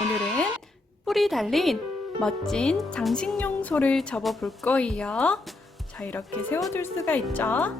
오늘은 뿔이 달린 멋진 장식용 소를 접어 볼 거예요. 자, 이렇게 세워둘 수가 있죠.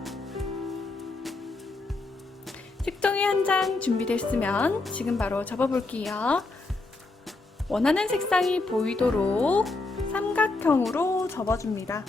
색종이 한 장 준비됐으면 지금 바로 접어 볼게요. 원하는 색상이 보이도록 삼각형으로 접어줍니다.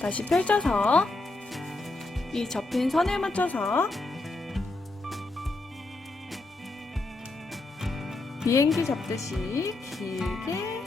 다시 펼쳐서 이 접힌 선에 맞춰서 비행기 접듯이 길게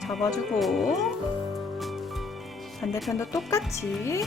접어주고 반대편도 똑같이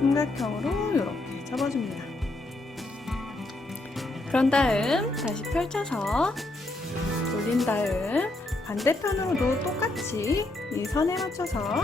삼각형으로 이렇게 접어줍니다. 그런 다음 다시 펼쳐서 올린 다음 반대편으로도 똑같이 이 선에 맞춰서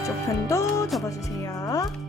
이쪽 편도 접어주세요.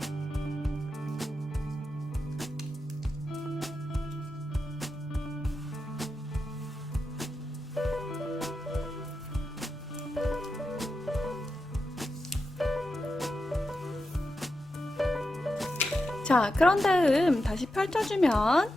자, 그런 다음 다시 펼쳐주면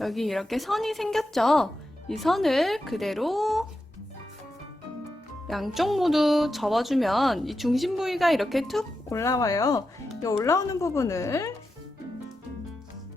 여기 이렇게 선이 생겼죠? 이 선을 그대로 양쪽 모두 접어주면 이 중심 부위가 이렇게 툭 올라와요. 이 올라오는 부분을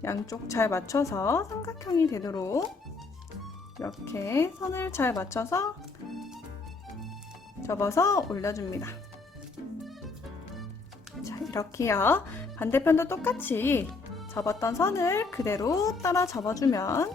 양쪽 잘 맞춰서 삼각형이 되도록 이렇게 선을 잘 맞춰서 접어서 올려줍니다. 자, 이렇게요. 반대편도 똑같이 접었던 선을 그대로 따라 접어주면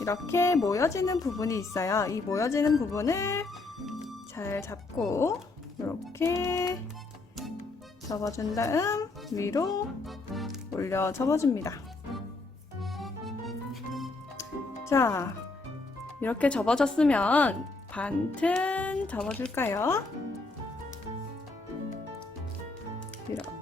이렇게 모여지는 부분이 있어요. 이 모여지는 부분을 잘 잡고 이렇게 접어준 다음 위로 올려 접어줍니다. 자, 이렇게 접어졌으면 반튼 접어줄까요?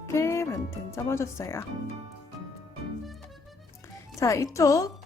이렇게 반튼 접어줬어요. 자, 이쪽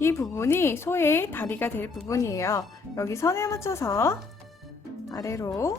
이 부분이 소의 다리가 될 부분이에요. 여기 선에 맞춰서 아래로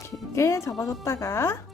길게 접어줬다가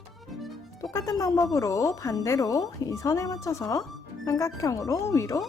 똑같은 방법으로 반대로 이 선에 맞춰서 삼각형으로 위로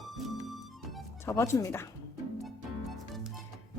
접어줍니다.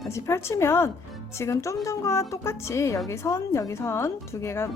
다시 펼치면 지금 좀 전과 똑같이 여기 선, 여기 선 두 개가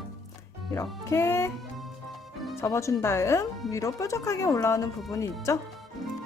이렇게 접어준 다음 위로 뾰족하게 올라오는 부분이 있죠?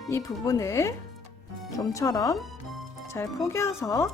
이 부분을 좀처럼 잘 포개어서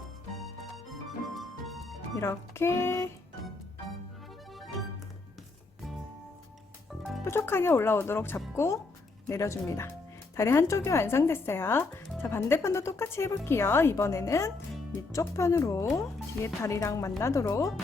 이렇게 뾰족하게 올라오도록 잡고 내려줍니다. 다리 한쪽이 완성됐어요. 자, 반대편도 똑같이 해볼게요. 이번에는 이쪽 편으로 뒤에 다리랑 만나도록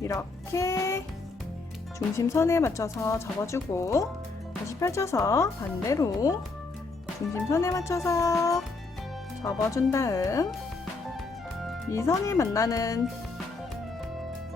이렇게 중심선에 맞춰서 접어주고 다시 펼쳐서 반대로 중심선에 맞춰서 접어준 다음 이 선이 만나는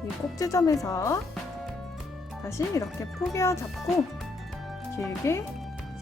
이 꼭지점에서 다시 이렇게 포개어 잡고 길게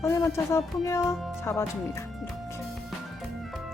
선에 맞춰서 포개어 잡아줍니다. 이렇게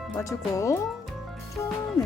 잡아주고 쭉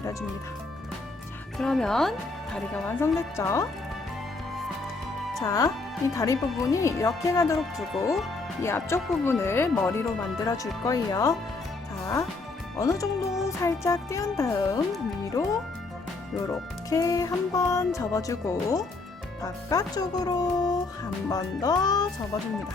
내려줍니다. 자, 그러면 다리가 완성됐죠? 자, 이 다리 부분이 이렇게 가도록 두고 이 앞쪽 부분을 머리로 만들어 줄 거예요. 자, 어느 정도 살짝 띄운 다음 위로 이렇게 한번 접어주고 바깥쪽으로 한 번 더 접어줍니다.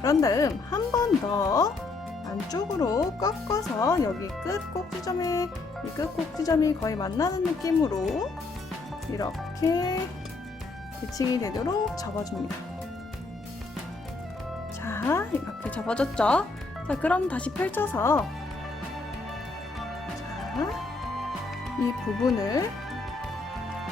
그런 다음 한 번 더 안쪽으로 꺾어서 여기 끝 꼭지점에 이끝 꼭지점이 거의 만나는 느낌으로 이렇게 대칭이 되도록 접어줍니다. 자, 이렇게 접어졌죠? 자, 그럼 다시 펼쳐서 자, 이 부분을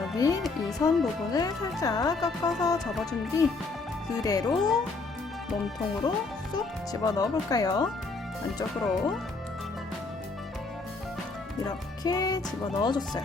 여기 이 선 부분을 살짝 꺾어서 접어준 뒤 그대로 몸통으로 쏙 집어 넣어 볼까요? 안쪽으로 이렇게 집어 넣어 줬어요.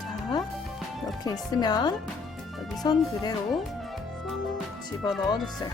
자, 이렇게 있으면 여기 선 그대로 손 집어 넣어 줬어요.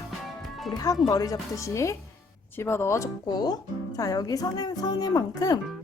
우리 학 머리 접듯이 집어 넣어 줬고, 자, 여기 선의, 선의 만큼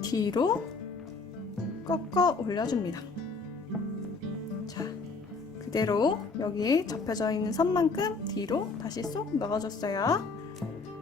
뒤로 꺾어 올려줍니다. 자, 그대로 여기 접혀져 있는 선만큼 뒤로 다시 쏙 넣어줬어요.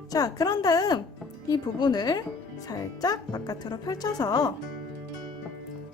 자, 그런 다음 이 부분을 살짝 바깥으로 펼쳐서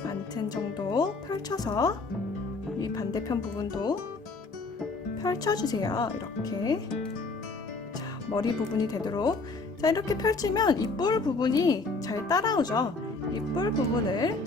만튼 정도 펼쳐서 이 반대편 부분도 펼쳐주세요. 이렇게. 자, 머리 부분이 되도록. 자, 이렇게 펼치면 이 뿔 부분이 잘 따라오죠. 이 뿔 부분을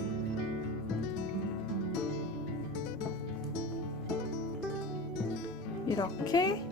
이렇게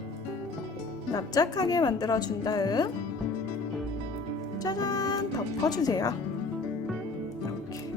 납작하게 만들어 준 다음 짜잔 덮어주세요. 이렇게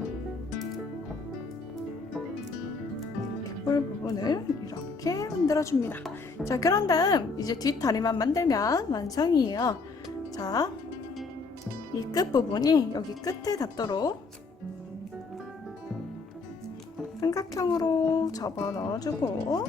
뿔 부분을 이렇게 만들어 줍니다. 자 그런 다음 이제 뒷다리만 만들면 완성이에요. 자, 이 끝 부분이 여기 끝에 닿도록 삼각형으로 접어 넣어주고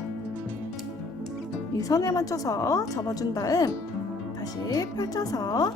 이 선에 맞춰서 접어준 다음 다시 펼쳐서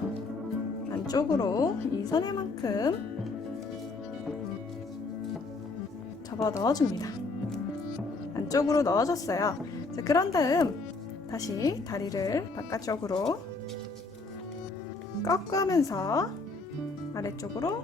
안쪽으로 이 선에만큼 접어 넣어줍니다. 안쪽으로 넣어줬어요. 자, 그런 다음 다시 다리를 바깥쪽으로 꺾으면서 아래쪽으로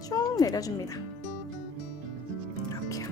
쭉 내려줍니다. 이렇게요.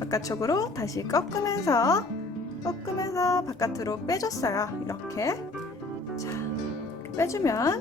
바깥쪽으로 다시 꺾으면서 꺾으면서 바깥으로 빼줬어요. 이렇게. 자, 빼주면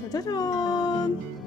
짜자잔.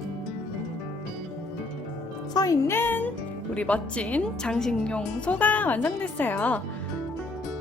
서 있는 우리 멋진 장식용 소가 완성됐어요.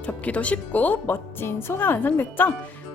접기도 쉽고 멋진 소가 완성됐죠?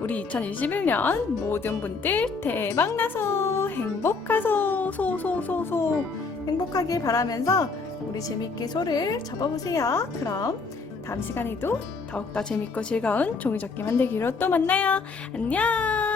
우리 2021년 모든 분들 대박나서 행복하소 소소소소 행복하길 바라면서 우리 재밌게 소를 접어보세요. 그럼 다음 시간에도 더욱더 재밌고 즐거운 종이접기 만들기로 또 만나요. 안녕!